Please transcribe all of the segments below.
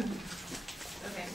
okay.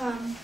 Um,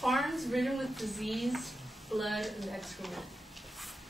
farms ridden with disease, blood, and excrement.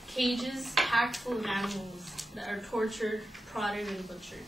Cages packed full of animals that are tortured, prodded, and butchered.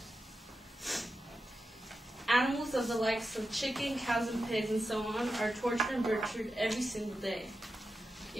Animals of the likes of chicken, cows, and pigs, and so on, are tortured and butchered every single day.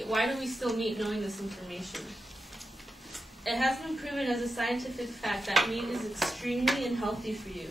Why do we still meet knowing this information? It has been proven as a scientific fact that meat is extremely unhealthy for you.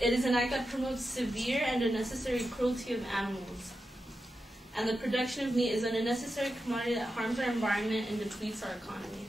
It is an act that promotes severe and unnecessary cruelty of animals. And the production of meat is an unnecessary commodity that harms our environment and depletes our economy.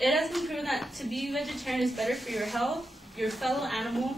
It has been proven that to be vegetarian is better for your health, your fellow animal,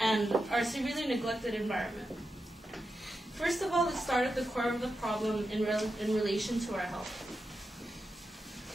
and our severely neglected environment. First of all, let's start at the core of the problem in, rel- in relation to our health.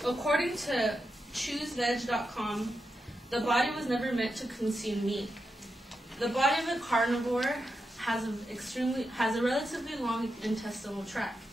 According to ChooseVeg.com, the body was never meant to consume meat. The body of a carnivore has a extremely has a relatively long intestinal tract.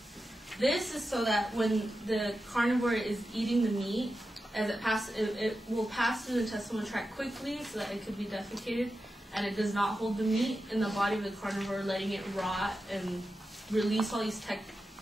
This is so that when the carnivore is eating the meat, as it passes, it, it will pass through the intestinal tract quickly so that it could be defecated, and it does not hold the meat in the body of the carnivore, letting it rot and release all these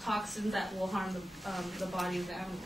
toxins that will harm the, um, the body of the animal.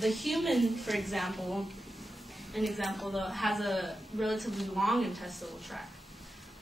The human, for example, an example though, has a relatively long intestinal tract.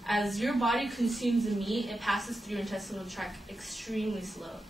As your body consumes the meat, it passes through your intestinal tract extremely slow,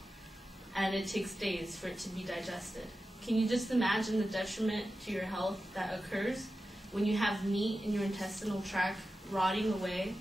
and it takes days for it to be digested. Can you just imagine the detriment to your health that occurs when you have meat in your intestinal tract rotting away?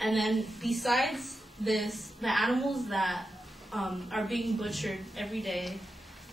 And then, besides this, the animals that um, are being butchered every day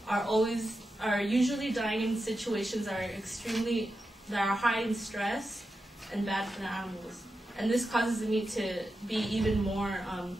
are always are usually dying in situations that are extremely that are high in stress and bad for the animals. And this causes the meat to be even more um,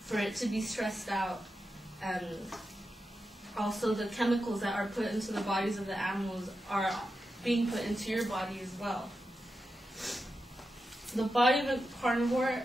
for it to be stressed out and also the chemicals that are put into the bodies of the animals are being put into your body as well. The body of a carnivore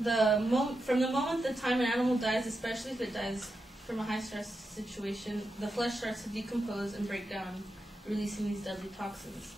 the from the moment the time an animal dies, especially if it dies from a high stress situation, the flesh starts to decompose and break down, releasing these deadly toxins.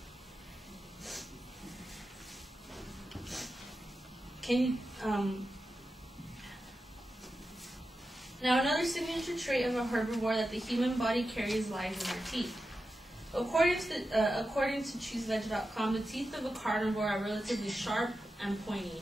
Can you, um, now another signature trait of a herbivore that the human body carries lies in their teeth. According to uh, according to ChooseVeg.com, the teeth of a carnivore are relatively sharp and pointy.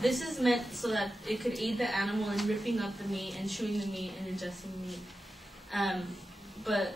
This is meant so that it could aid the animal in ripping up the meat and chewing the meat and ingesting the meat. Um, but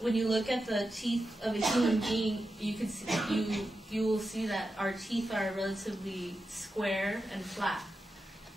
when you look at the teeth of a human being, you could see, you you will see that our teeth are relatively square and flat.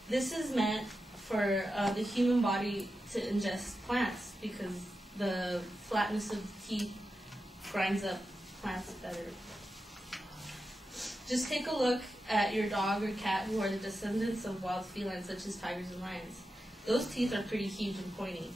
This is meant for uh, the human body to ingest plants because the flatness of teeth grinds up plants better. Just take a look at your dog or cat who are the descendants of wild felines such as tigers and lions. Those teeth are pretty huge and pointy.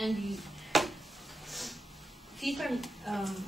And you, teeth are, um,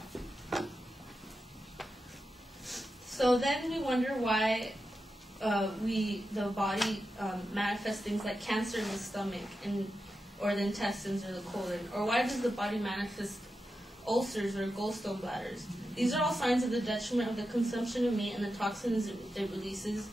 so then we wonder why uh, we, the body um, manifests things like cancer in the stomach and or the intestines or the colon, or why does the body manifest ulcers or gallstone bladders? These are all signs of the detriment of the consumption of meat and the toxins it, it releases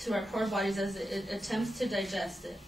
to our poor bodies as it, it attempts to digest it.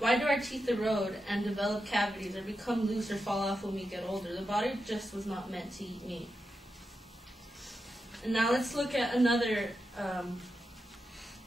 Why do our teeth erode and develop cavities or become loose or fall off when we get older? The body just was not meant to eat meat. And now let's look at another um,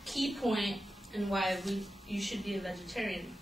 key point and why we, you should be a vegetarian.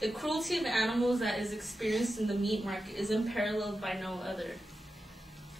The cruelty of animals that is experienced in the meat market is unparalleled by no other.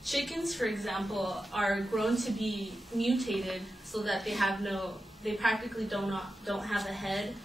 Chickens, for example, are grown to be mutated so that they have no, they practically don't not, don't have a head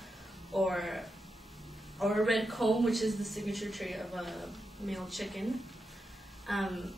or or a red comb, which is the signature trait of a male chicken. Um,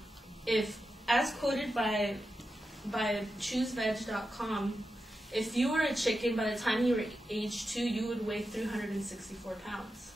if, as quoted by by ChooseVeg.com, if you were a chicken by the time you were age two, you would weigh 364 pounds.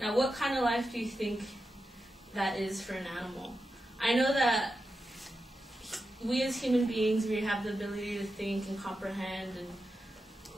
Now, what kind of life do you think that is for an animal? I know that we as human beings, we have the ability to think and comprehend and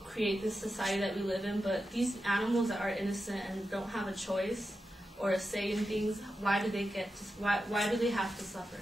create this society that we live in, but these animals that are innocent and don't have a choice or a say in things, why do they get to, why why do they have to suffer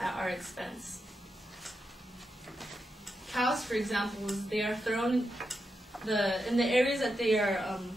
at our expense? Cows, for example, they are thrown the in the areas that they are um,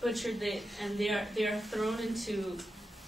butchered, they and they are they are thrown into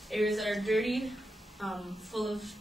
areas that are dirty, um, full of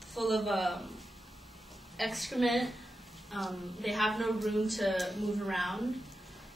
full of um, excrement. Um, they have no room to move around.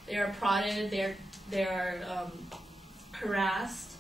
They are prodded. They are they are um, harassed.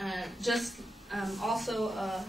Uh, just um, also uh,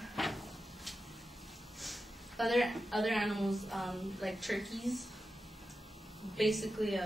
other other animals um, like turkeys. Basically,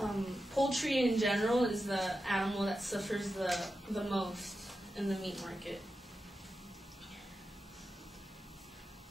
um, poultry in general is the animal that suffers the the most in the meat market.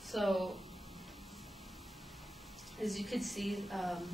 So, as you could see, um,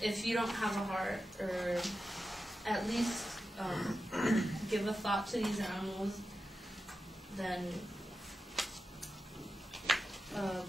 if you don't have a heart, or at least um, give a thought to these animals, then um,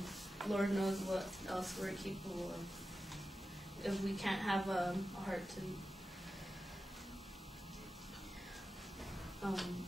Lord knows what else we're capable of. If we can't have a, a heart to um,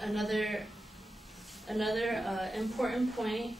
another another uh, important point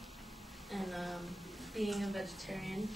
in um, being a vegetarian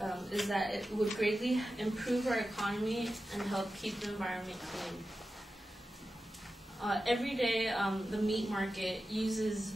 um, is that it would greatly improve our economy and help keep the environment clean. Uh, every day, um, the meat market uses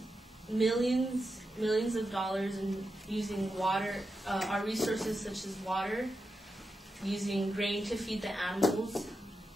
millions, millions of dollars in using water, uh, our resources such as water, using grain to feed the animals,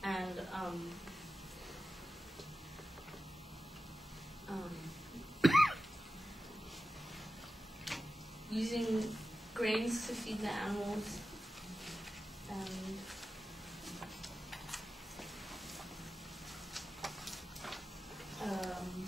and um, um, using grains to feed the animals, and um,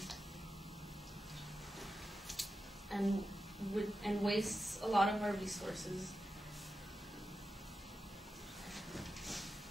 and would and wastes a lot of our resources.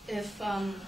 If um,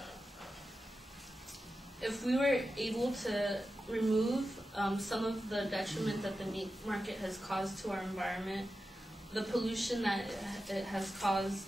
if we were able to remove um, some of the detriment that the meat market has caused to our environment, the pollution that it has caused,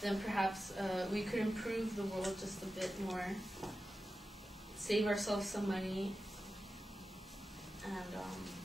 then perhaps uh, we could improve the world just a bit more, save ourselves some money, and um,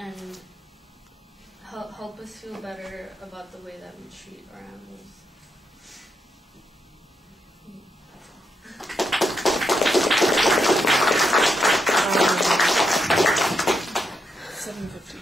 and help help us feel better about the way that we treat our animals. Seven fifty.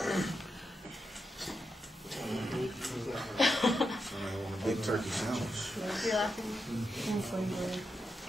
Big turkey sandwich. You're laughing.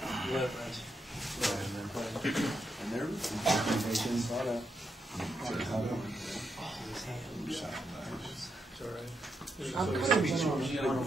Mm-hmm. And there was I'm kind of general.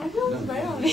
I it's me.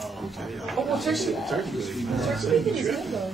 Oh, well, turkey. Turkey bacon is good though.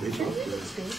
Turkey bacon is good.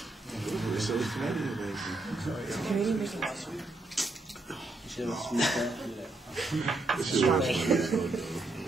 Canadian bacon is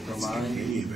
sweet.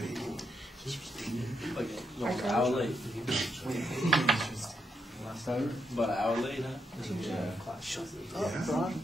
Like an hour late. About an hour late, huh? Oh, Braun.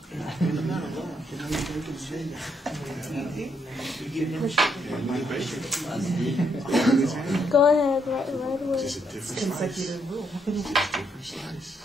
Go ahead, right, right away. Just a different Consecutive rule. different slice.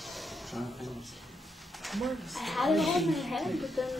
I had it all in my head, but then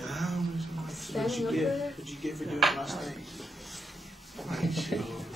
standing up there What'd you get for doing it last night?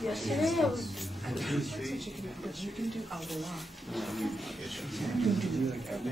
Yesterday, I was Chicken, but you can do a. I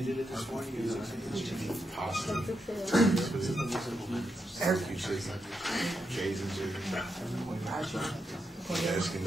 did it this morning. It was like Pasta, Cajun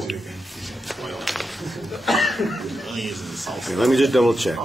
chicken. Okay, let me just double check.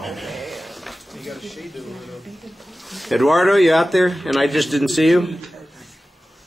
You. Eduardo, you out there? And I just didn't see you?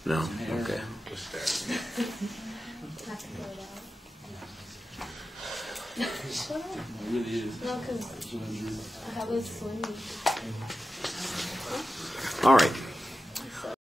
No. Okay. Just that. have to throw it out. It really is. No, because I have a swing. All right.